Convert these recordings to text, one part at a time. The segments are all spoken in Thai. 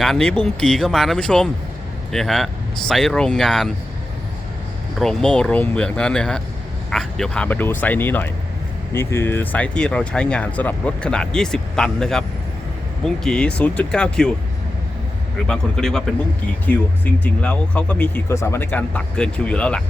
งานนี้บุ้งกีก็มานะผู้ชมนี่ฮะไซส์โรงงาน โรงโม่โรงเหมืองเท่านั้นเลยฮะอะเดี๋ยวพามาดูไซส์นี้หน่อย นี่คือไซส์ที่เราใช้งานสำหรับรถขนาด 20 ตันนะครับ บุ้งกี 0.9 คิว หรือบางคนก็เรียกว่าเป็นบุ้งกีคิวจริงๆ แล้วเขาก็มีขีดความสามารถในการตักเกินคิวอยู่แล้วล่ะ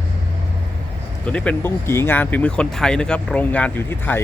ตัวนี้เป็นบุ้งกีงานฝีมือคนไทยนะครับ โรงงานอยู่ที่ไทย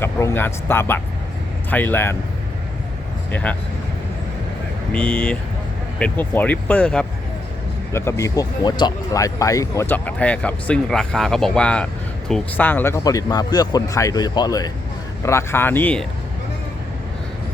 กับโรงงาน Starbucks Thailand เนี่ยฮะ มีเป็นพวกหัวริปเปอร์ครับ แล้วก็มีพวกหัวเจาะลายไปหัวเจาะกระแทกครับ ซึ่งราคาเขาบอกว่าถูกสร้างแล้วก็ผลิตมาเพื่อคนไทยโดยเฉพาะเลย ราคานี่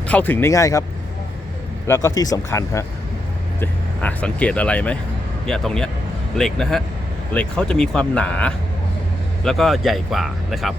เข้าถึงได้ง่ายครับ แล้วก็ที่สำคัญฮะอะสังเกตอะไรไหมเนี่ยตรงเนี้ยเหล็กนะฮะเหล็กเขาจะมีความหนา แล้วก็ใหญ่กว่านะครับ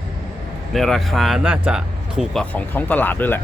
ในราคาน่าจะถูกกว่าของท้องตลาดด้วยแหละ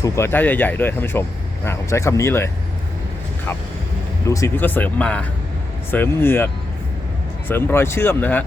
ถูกกว่าเจ้าใหญ่ๆด้วยท่านผู้ชมอ่าผมใช้คำนี้เลยครับ ดูสิ่งที่ก็เสริมมา เสริมเหงือก เสริมรอยเชื่อมนะฮะ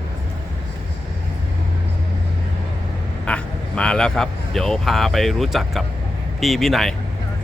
อะมาแล้วครับ เดี๋ยวพาไปรู้จักกับพี่วินัย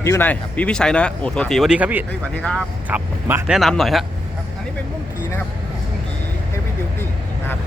พี่วินัยพี่พิชัยนะฮะโอ้โทษทีสวัสดีครับพี่เฮ้ยสวัสดีครับครับมาแนะนำหน่อยฮะครับอันนี้เป็นบุ้งกีนะครับบุ้งกี heavy duty นะครับ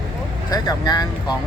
ใช้กับงานของ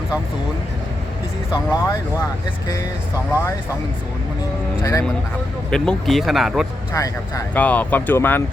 320 PC 200 หรือว่า SK 200 210วันนี้ใช้ได้หมดนะครับ เป็นมุ้งกีขนาดรถ ใช่ครับใช่ ก็ความจุประมาณ9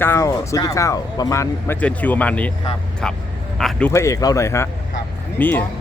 0.9ประมาณไม่เกินคิวประมาณนี้ ครับ ครับ อะ ดูพระเอกเราหน่อยฮะ ครับอันี่ ของ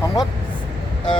ของรถเอ่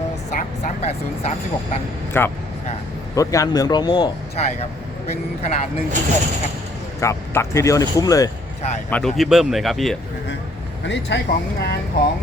อ3 380 36 ตันครับ อ่ารถงานเหมืองโรงโม่ ใช่ครับ เป็นขนาด1.6ครับกับ ตักทีเดียวเนี่ยคุ้มเลย ใช่ครับมาดูพี่เบิ้มหน่อยครับพี่นะฮะอันนี้ใช้ของงานของ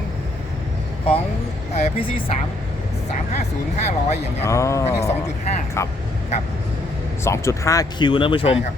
ของเอ่อ PC 3 350 500อย่างเงี้ยอ๋ออัอันนี้2.5ครับ ครับ2.5 คิวนะผู้ชม ใครับ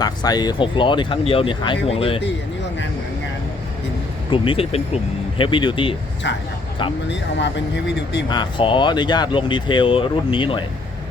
ตักใส่ 6 ล้อในครั้งเดียวเนี่ยหายห่วงเลย Heavy duty อันนี้ก็งานเหมือนงานหินกลุ่มนี้ก็จะเป็นกลุ่ม Heavy Duty ใช่ครับครับ วันนี้เอามาเป็น heavy duty หมดอะขออนุญาตลงดีเทลรุ่นนี้หน่อย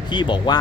ที่บอกว่า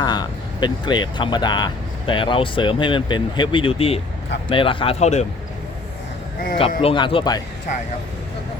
เป็นเกรดธรรมดา แต่เราเสริมให้มันเป็น Heavy Duty ครับในราคาเท่าเดิมเอ่อกับโรงงานทั่วไป ใช่ครับ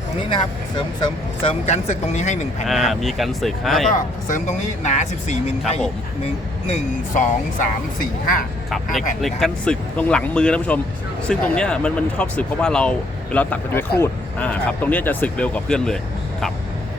ตรงนี้นะครับเสริมเสริมเสริมกันศึกตรงนี้ให้1แผ่นอ่านะครับมีกันสึกให้ แล้วก็เสริมตรงนี้หนา 14 มิลครับให้ผม หนึ่งหนึ่งสองสามสี่ห้าครับห้าเหล็กแผ่นเหล็กะกันสึกตรงหลังมือนะผู้ชม ซึ่งตรงเนี้ยมันมันชอบสึกเพราะว่าเราเวลาตักมันจะไปครูดอ่าครับตรงเนี้ยจะสึกเร็วกว่าเพื่อนเลยครับ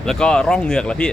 แล้วก็ร่องเหงือกละพี่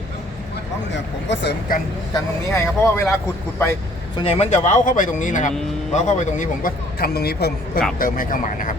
ห้องเหนือกผมก็เสริมกันกันตรงนี้ให้ครับเพราะว่าเวลาขุดขุดไปส่วนใหญ่มันจะเว้าเข้าไปตรงนี้นะครับอืมเว้าเข้าไปตรงนี้ผมก็ทำตรงนี้เพิ่มเพิ่ครัมบเติมให้เข้ามานะครับ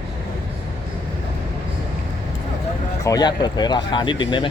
ขออนุญาตเปิดเผยราคานิดนึงได้ไหม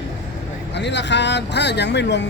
อันนี้ราคาถ้ายังไม่รวม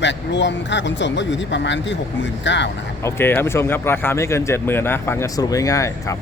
แบกรวมค่าขนส่งก็อยู่ที่ประมาณที่ 69,000นะครับ โอเคครับผู้ชมครับราคาไม่เกิน 70,000นะฟังกันสรุปง่ายๆครับ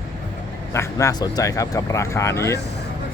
นะน่าสนใจครับกับราคานี้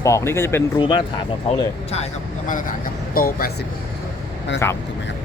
ปอกนี้ก็จะเป็นรูมาตรฐานของเขาเลย ใช่ครับแล้วมาตรฐานครับโต 80มาตรครัฐานบถูกไหมครับ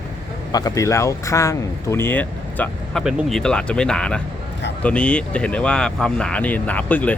ปกติแล้วข้างตัวนี้จะถ้าเป็นบุ้งหยีตลาดจะไม่หนานะ ครับ ตัวนี้จะเห็นได้ว่าความหนานี่หนาปึกเลย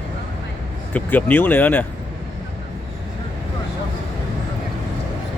เกือบเกือบนิ้วเลยแล้วเนี่ย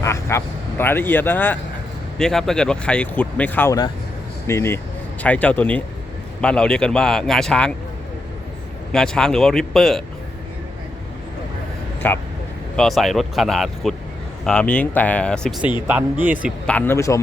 อะครับ รายละเอียดนะฮะนี่ครับถ้าเกิดว่าใครขุดไม่เข้านะ นี่นี่ใช้เจ้าตัวนี้ บ้านเราเรียกกันว่างาช้าง งาช้างหรือว่าริปเปอร์ครับ ก็ใส่รถขนาดขุดมีตั้งแต่ 14 ตัน 20 ตันนะผู้ชม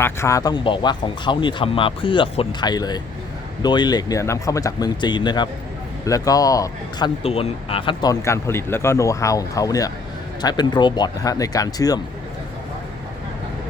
ราคาต้องบอกว่าของเขานี่ทำมาเพื่อคนไทยเลย โดยเหล็กเนี่ยนำเข้ามาจากเมืองจีนนะครับ แล้วก็ขั้นตอนขั้นตอนการผลิตแล้วก็โน้ตฮาวของเขาเนี่ย ใช้เป็นโรบอทนะฮะในการเชื่อม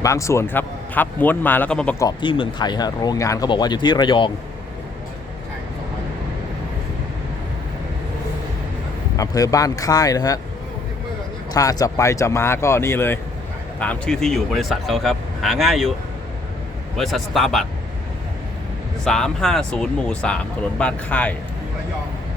บางส่วนครับ พับม้วนมาแล้วก็มาประกอบที่เมืองไทยฮะโรงงานเขาบอกว่าอยู่ที่ระยองอำเภอบ้านค่ายนะฮะถ้าจะไปจะมาก็นี่เลย ตามชื่อที่อยู่บริษัทเขาครับ หาง่ายอยู่ บริษัทสตาร์บัค350หมู่3ถนนบ้านค่าย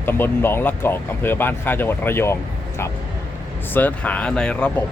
ตำบลหนองละกอกอำเภอบ้านค่ายจังหวัดระยองครับ เซิร์ชหาในระบบ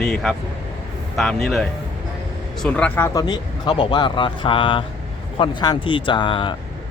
นี่ครับ ตามนี้เลย ส่วนราคาตอนนี้เขาบอกว่าราคาค่อนข้างที่จะ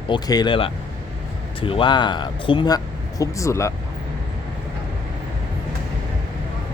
โอเคเลยล่ะ ถือว่าคุ้มฮะ คุ้มที่สุดแล้ว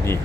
นี่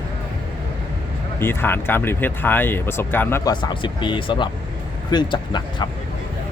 มีฐานการผลิตประเทศไทย ประสบการณ์มากกว่า 30 ปีสำหรับเครื่องจักรหนักครับ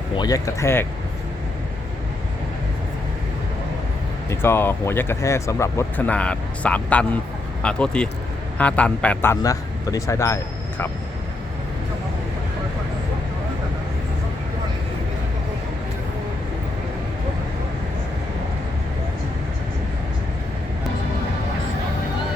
หัวแยกกระแทกี่ก็หัวยักกระแทกสำหรับรถขนาด 3 ตัน อ่าโทษที 5 ตัน 8 ตันนะ ตัวนี้ใช้ได้ครับ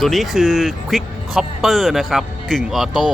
ตัวนี้คือ Quick Copper นะครับ กึ่งออโต้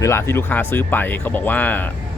เวลาที่ลูกค้าซื้อไปเขาบอกว่า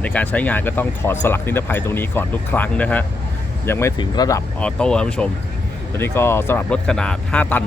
ในการใช้งานก็ต้องถอดสลักนิรภัยตรงนี้ก่อนทุกครั้งนะฮะ ยังไม่ถึงระดับออโต้ท่านผู้ชม ตัวนี้ก็สำหรับรถขนาด 5 ตัน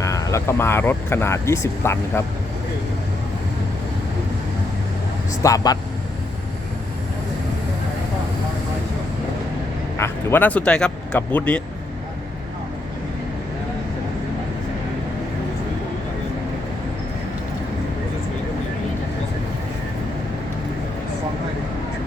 อ่าแล้วก็มารถขนาด 20 ตันครับสตาร์บัตอะถือว่าน่าสนใจครับกับบูธนี้